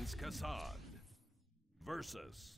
Prince Kassad versus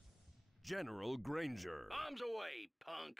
General Granger. Bombs away, punk!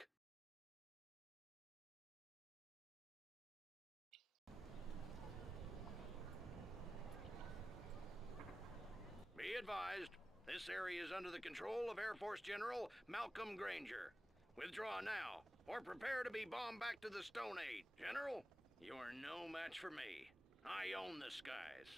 Be advised, this area is under the control of Air Force General Malcolm Granger. Withdraw now, or prepare to be bombed back to the Stone Age. General, you're no match for me. I own the skies.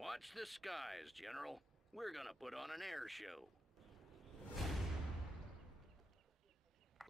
Watch the skies, General. We're gonna put on an air show.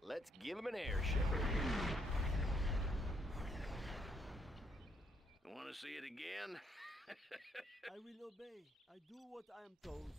Let's give him an air show. Want to see it again? I will obey. I do what I am told.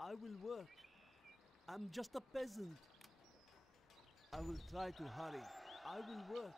I will work. I'm just a peasant. I will try to hurry. I will work.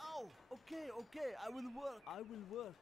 Oh, okay, okay. I will work. I will work.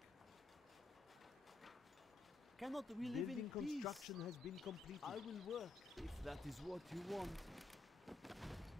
Cannot we live Building in construction peace? has been completed. I will work if that is what you want.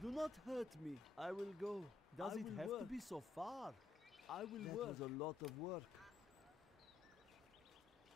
Do not hurt me. I will go. Does I it have to be so far? I will That work. was a lot of work.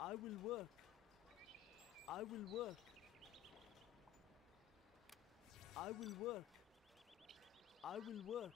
I will work. I will work. I will work. I will work.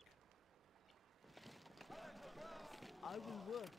I will work.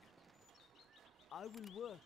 I will work.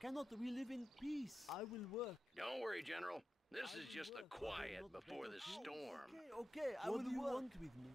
Cannot we live in peace? I will work. Don't worry, General. This I is just the work. I will quiet before the storm. Okay, okay, I what will do you work. want with me?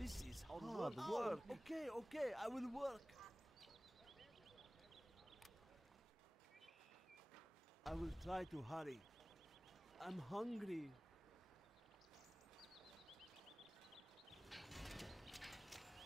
This is hard, Hard work. work. Oh, okay, okay, I will work. I will try to hurry. I'm hungry.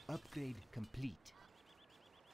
Upgrade complete.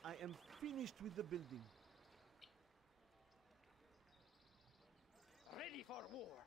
I am finished with the building. Ready for war.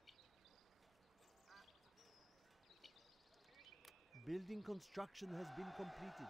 Building construction has been completed.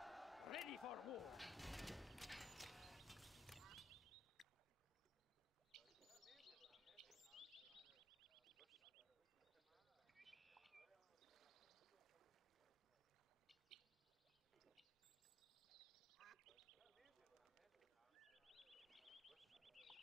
Ready for war.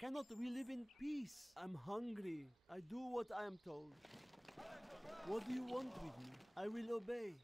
Cannot we live in peace? I'm hungry. I do what I am told. What do you want with me? I will obey.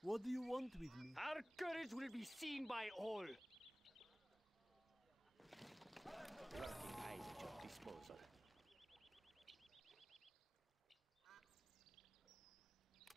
What do you want with me? Our courage will be seen by all. Lurking eyes at your disposal.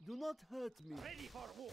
Do not hurt me. Ready for war.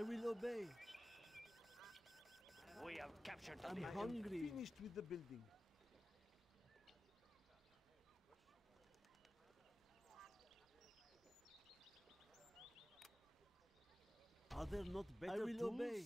I will obey. We have captured the I'm enemy. hungry. Finished with the building. Are there not better I will tools? obey.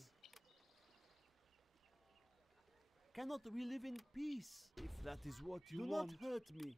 Cannot we live in peace? If that is what you Do want. not hurt me.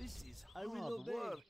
This is I hard will obey. work.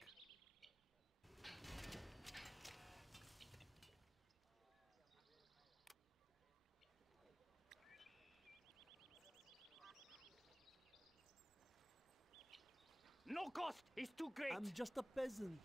No cost is too great. I'm just a peasant.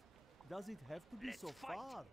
Does it have to be Let's so fight. far?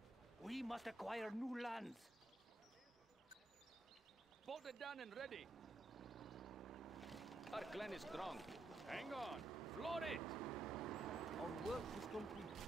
We must acquire new lands. Bolted down and ready. Our clan is strong. Hang on. Float it. Our work is complete.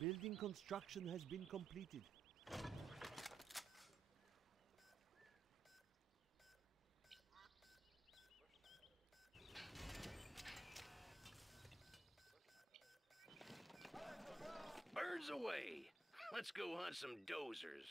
Building construction has been completed. Let's go hunt some dozers.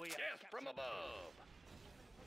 We Death from above.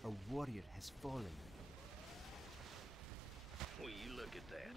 A warrior has fallen. Will you look at that?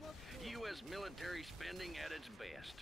U.S. military spending at its best.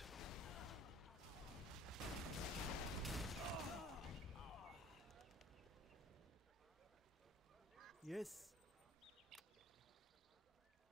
Yes.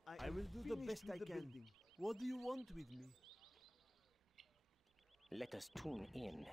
I I will do the best I can. building. What do you want with me? Let us tune in.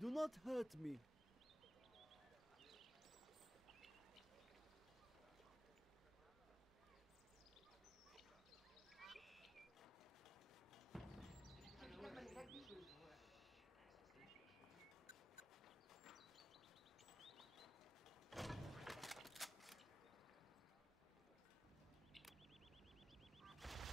Do not hurt me.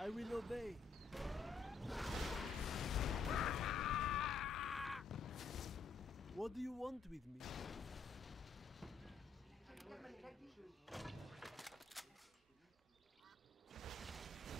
I will obey. What do you want with me?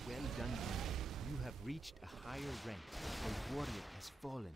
Well done, you. You have reached a higher rank. A warrior has fallen.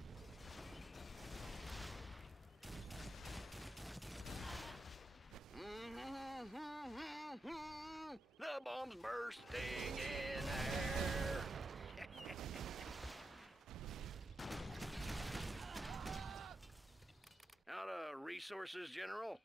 The bomb's bursting in air. Out of resources, General?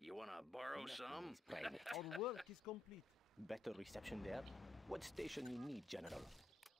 You wanna borrow some? Is private. Our work is complete. Better reception there. What station you need, General?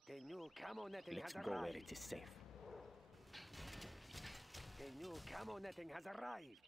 The new camo netting Let's has go where it is safe. The new camo netting has arrived.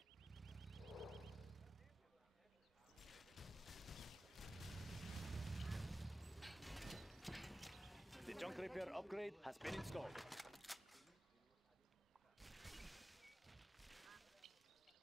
The junk repair upgrade has been installed.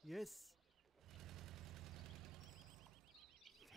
Yes.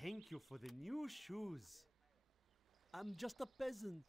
Thank you for the new shoes. I'm just a peasant.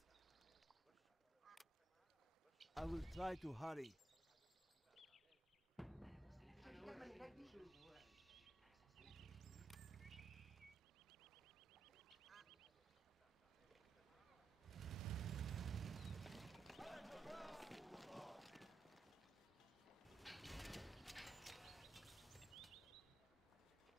I will try to hurry.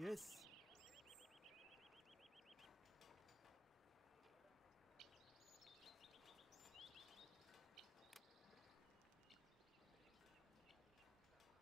Yes.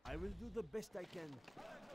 I will do the best I can.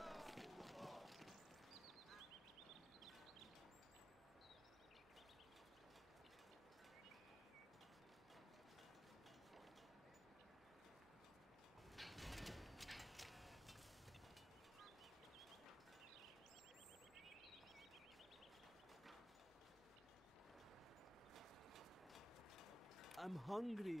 I'm hungry.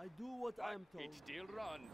I do what I am told. It still runs.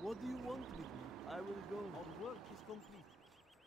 What do you want with me? I will go. Our work is complete.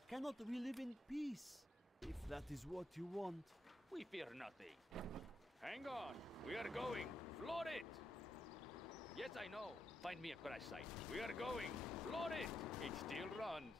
Cannot we live in peace? If that is what you want. We fear nothing. Hang on. We are going. Flood it. Yes, I know. Find me a crash site. We are going. Flood it. It still runs.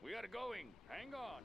We are going. Hang on.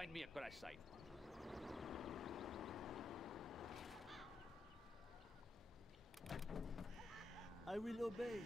Find me a crash site. I will obey.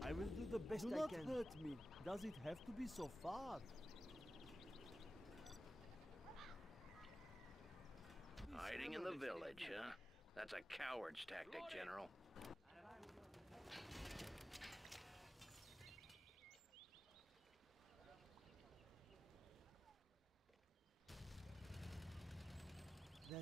I will do the best Do I not hurt me. Does it have to be so far? Hiding in the village, huh? That's a coward's tactic, General.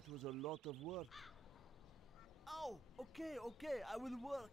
That was a lot of work. Oh, okay, okay, I will work.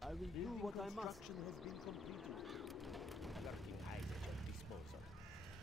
I will do what I must. construction has been completed. Lurking hides at your disposal.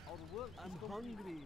Our work I'm is hungry.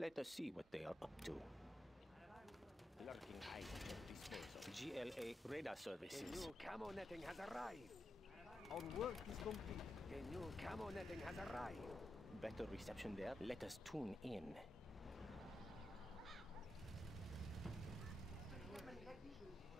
Let us see what they are up to. Lurking hides at your disposal. GLA radar The services. new camo netting has arrived. Our work is complete. The new camo netting has arrived. Better reception there. Let us tune in.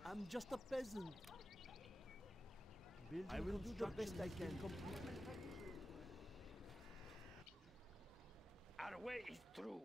I'm just a peasant. Building I will do the best I can. Our way is through.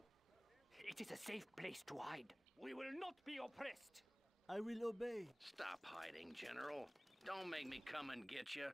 It is a safe place to hide. We will not be oppressed. I will obey. Stop hiding, General. Don't make me come and get you.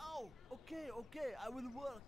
Oh, okay, okay, I will work.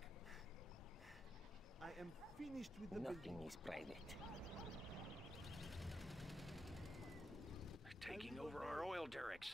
I am finished with the Nothing building. is private. Taking over our oil derricks.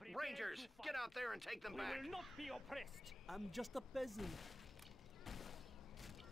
Rangers, get out there and take them We back. will not be oppressed. I'm just a peasant.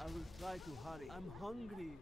I will try to hurry. I'm hungry.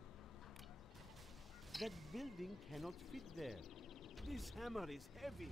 That building cannot fit there. This hammer is heavy.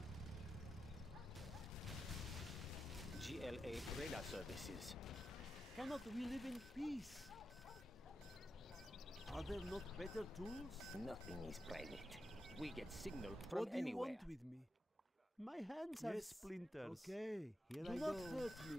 GLA radar services. Cannot we live in peace? Are there not better tools? Nothing is private. We get signal from what do you anywhere. want with me? My hands have Yes, splinters. okay, here do I not hurt me.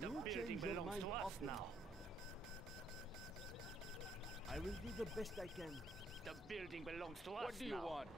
The You building belongs to us often. now. I will do the best I can. The building belongs to us What do you now. want?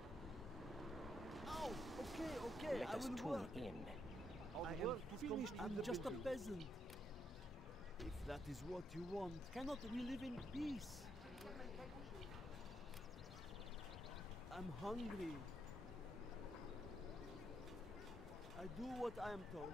Oh, okay, okay, Let I us will tune work. in. I am finished. complete I'm just a peasant. If that is what you want, cannot we live in peace? I'm hungry. I do what I am told.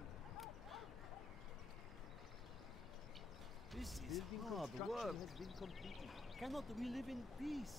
This is Building hard construction work. has been completed. Cannot we live in peace?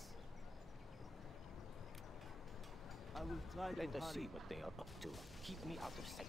I will try Let to us hurry. see what they are up to. Keep me out of sight.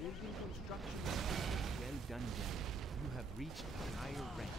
Building construction. Well done, General. You have reached a higher rank.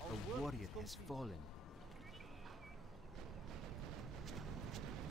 A warrior has fallen.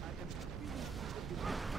I am finished with the building.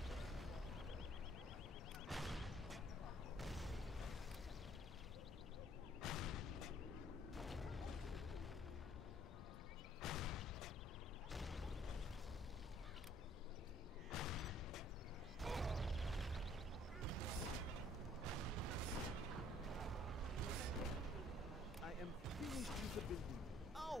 I am finished with the building. Oh,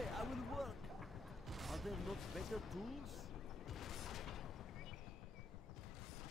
okay, okay, I will work. Are there not better tools?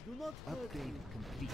Do not Upgrade me. complete.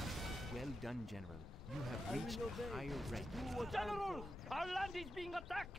Well done, General. You have I reached will a obey. higher rank. Do what I am General, our land is being attacked.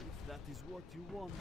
If that is what you want.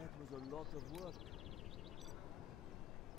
That a lot of work.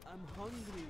I'm hungry.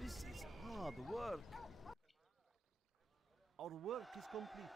This is hard work. Our work is complete.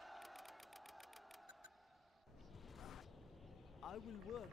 I will work.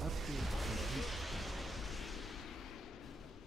Complete.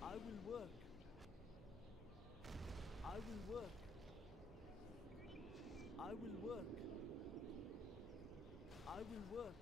I will work. I will work. I will work. I will work.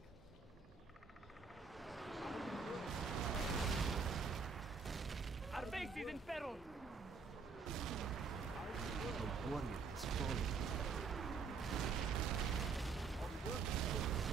Our base is in peril. A warrior has fallen. Our work is complete.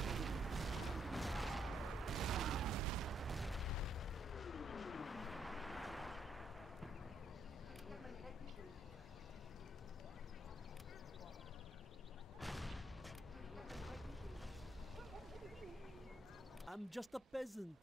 I'm just a peasant.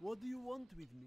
What do you want with me?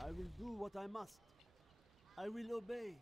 I will do what I must. I will obey.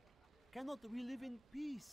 Cannot we live in peace?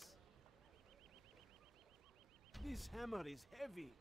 This hammer is heavy.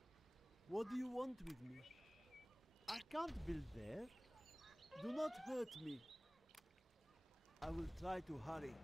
What do you want with me? I can't build there. Do not hurt me. I will try to hurry.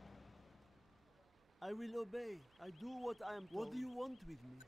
I will obey. I do what I am told. What do you want with me?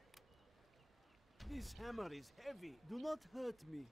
This hammer is heavy. Do not hurt me.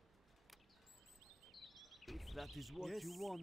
If that is what you want.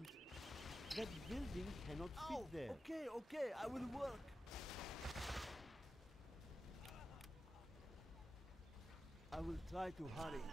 That building cannot fit Oh, there. okay, okay, I will work. I will try to hurry.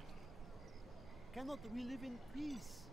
Cannot we live in peace?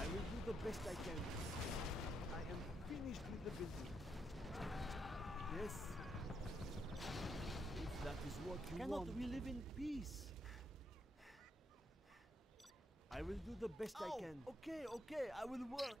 I will do the best I can. I am finished with the building. Yes. If that is what you Cannot want. we live in peace? I will do the best Oh, I can. okay, okay, I will work.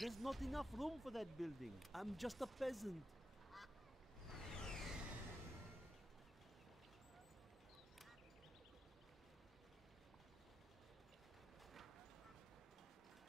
There's not enough room for that building. I'm just a peasant.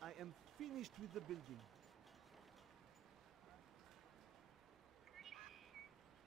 I am finished with the building.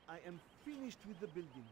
I am finished with the building.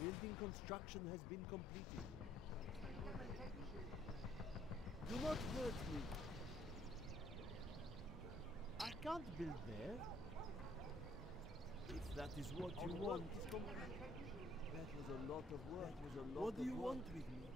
Building construction has been completed. Do not hurt me. I can't build there. If that is what you want. That was a lot of work. That was a lot What do you work. want with me?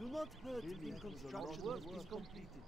Do not hurt Building me. That was a lot construction of work is completed.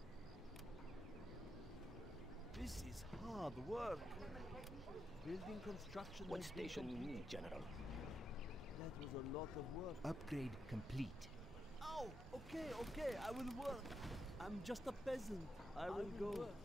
This is hard work. Building construction What station you need, General? That was a lot of work. Upgrade complete. Oh, okay, okay, I will work. I'm just a peasant. I will, go. work.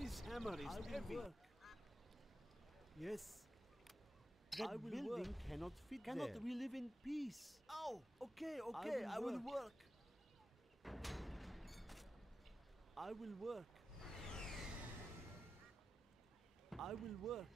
This hammer is I will heavy. work. Yes. That I will building work. cannot fit Cannot there. we live in peace? Oh, okay, okay, will I will work. work. I will work. I will work.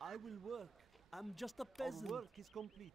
I will work. I'm just a peasant. Our work is complete.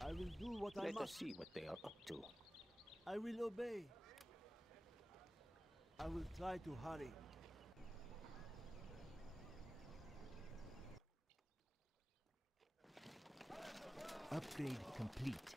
I will do what I must. Let us see what they are up to. I will obey. I will try to hurry. Upgrade complete.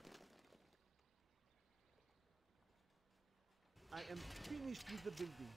I am finished with the building.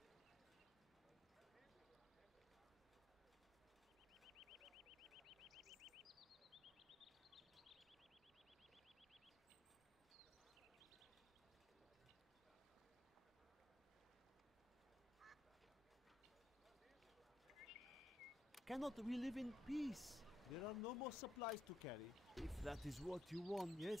Cannot we live in peace? There are no more supplies to carry. If that is what you want, yes.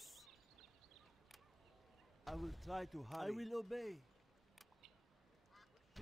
I will try to hurry. I will obey.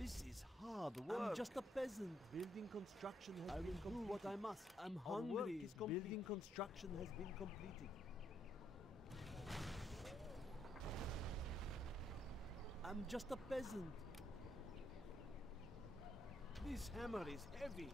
This is hard work. I'm just a peasant. Building construction has I been will do completed. what I must. I'm hungry. Building construction has been completed. I'm just a peasant. This hammer is heavy.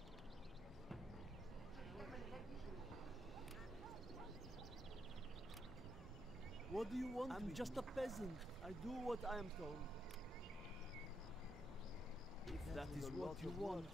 What do you want? I'm just a peasant. I do what I am told. If That that is what you want.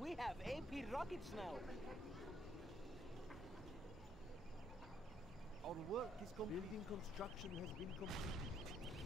We have AP rockets now. Our work is complete. Building construction has been completed.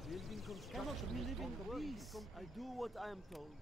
Building construction Cannot we live in peace? I do what I am told.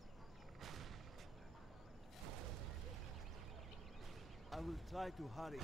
I will try to hurry.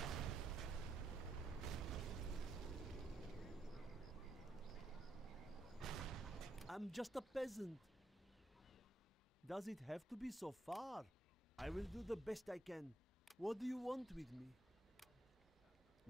I'm just a peasant. Does it have to be so far? I will do the best I can. What do you want with me?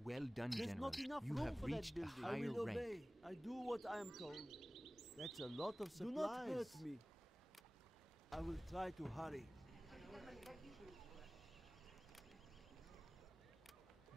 Well done, There's General. not enough you room have for reached that a building. higher I will rank. obey. I do what I am told. That's a lot of supplies. Do not hurt me. I will try to hurry.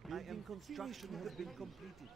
Building construction has been completed.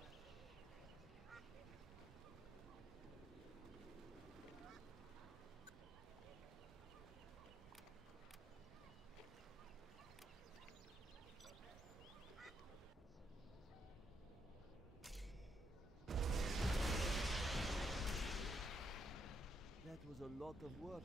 That was a lot of work.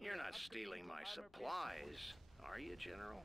You're not stealing my supplies, are you, General?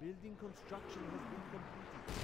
Building construction has been completed.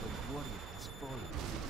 The warrior has fallen.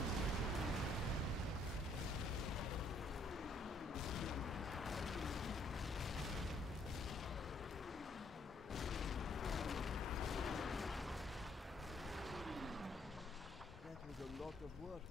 That was a lot of work.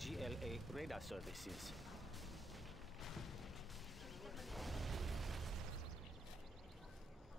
GLA radar services.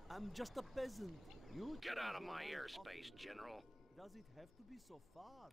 I'm just a peasant. You Get out of my airspace, often. General. Does it have to be so far?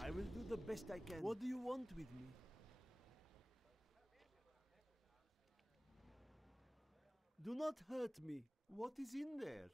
I will do the best I can. What do you want with me? Do not hurt me. What is in there?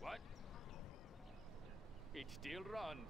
What? It still runs.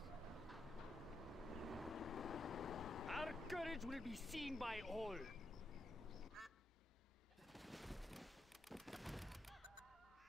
Our courage will be seen by all.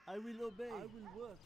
I will obey. I will work.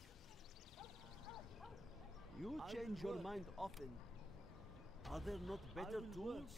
You I change your work. mind often. Are there not better tools? work.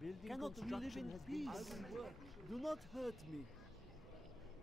Building Cannot we live in peace? I will work. Do not hurt me.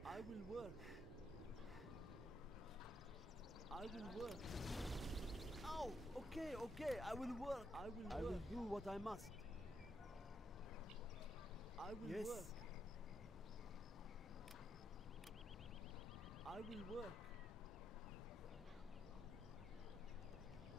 I will work. I will work. Ow! Okay, okay, I will work. I will I will do what I must. I will Yes. work. I will work.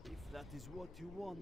If that is what you want.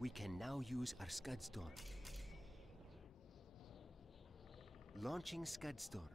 We can now use our Scudstorm. Launching Scudstorm.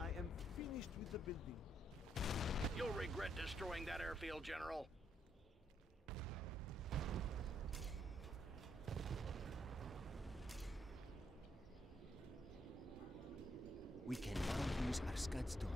I am finished with the building. You'll regret destroying that airfield, General. We can now use our Scudstorm.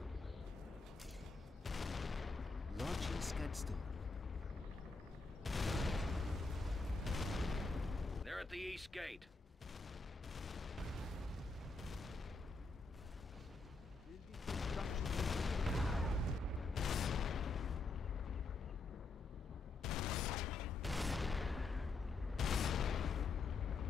Launching Scudstorm. They're at the east gate. Building construction has been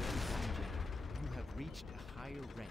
Well done, General. You have reached a higher rank.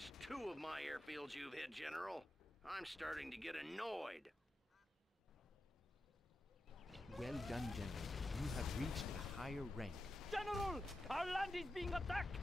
That's two of my airfields you've hit, General. I'm starting to get annoyed. Well done, General. You have reached a higher rank. General! Our land is being attacked!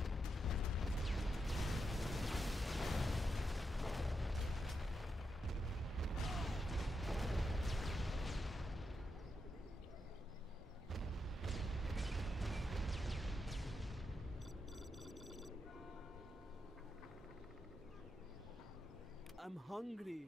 I'm hungry.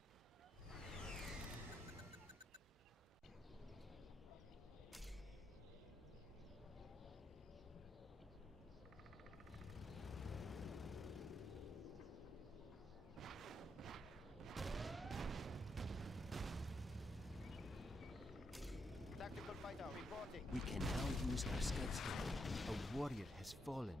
Tactical fighter reporting. We can now use our Scudstorm. A warrior has fallen.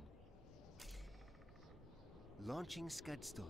Launching Scudstorm.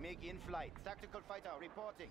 MiG in flight. Tactical fighter reporting.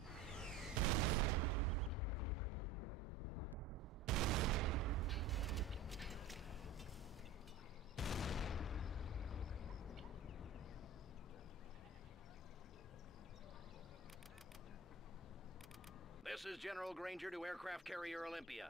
This is General Granger to aircraft carrier Olympia.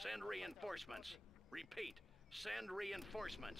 Send reinforcements. Repeat, send reinforcements.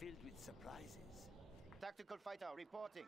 Filled with surprises. Tactical fighter reporting.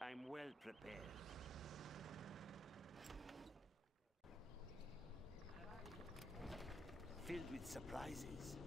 I'm well prepared. Filled with surprises.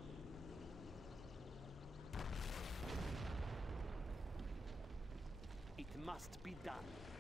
It must be done.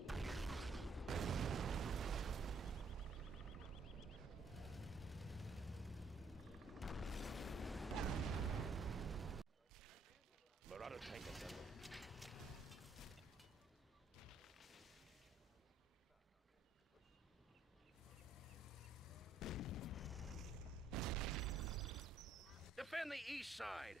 Defend the east side.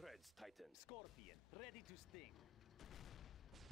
Threads Titan. Scorpion. Ready to sting.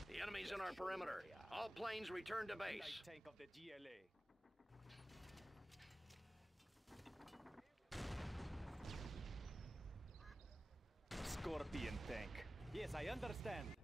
The enemy's in our perimeter. All planes return to base. Tank of the GLA. Scorpion tank. Yes, I understand.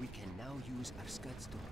We can now use our Scud Storm.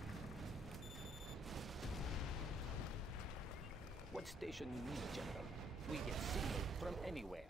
What station you need, General? We get signal from anywhere.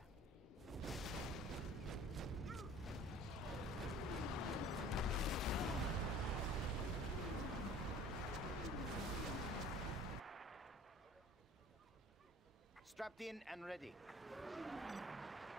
Strapped in and ready.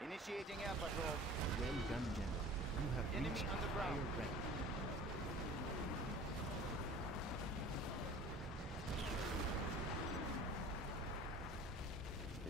Initiating air patrol. Well done, General. You have Enemy reached a underground. higher rank.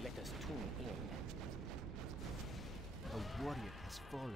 Let us tune in. A warrior has fallen.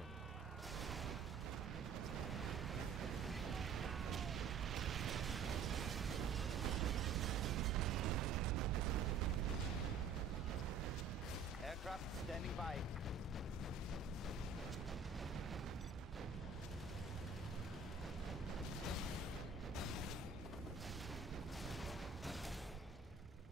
Aircraft standing by.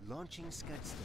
Launching Scud Storm.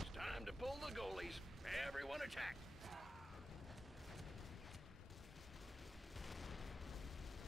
It's time to pull the goalies. Everyone attack.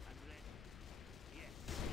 I'm ready. Yes,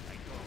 I go.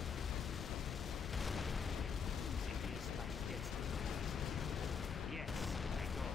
It is like destiny. Yes, I go.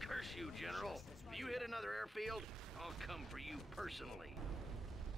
Curse you, General. If you hit another airfield, I'll come for you personally.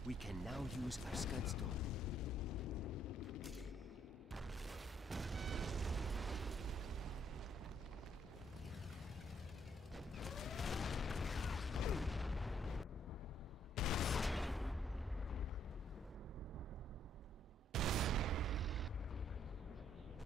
We can now use our Scud Storm.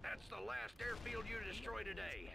That's the last airfield you destroy today.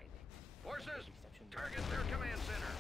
Forces, target their command center.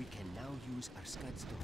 We can now use our Scud Storm.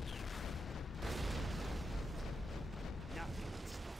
Nothing will stop.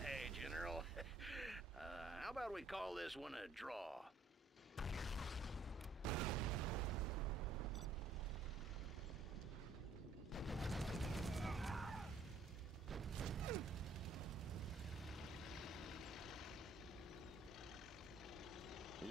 Hey, General. uh, how about we call this one a draw?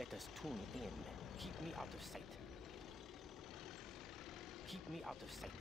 Let us tune in. Keep me out of sight. Keep me out of sight.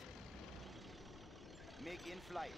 MiG in flight.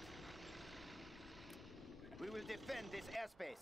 We will defend this airspace.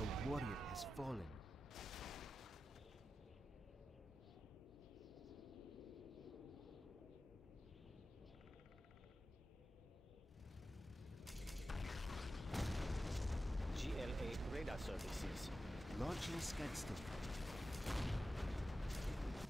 A warrior has fallen. GLA radar services. Launching Scud Storm.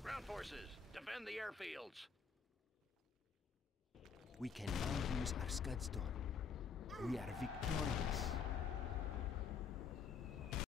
Ground forces, defend the airfields. We can now use our Scudstorm. We are victorious.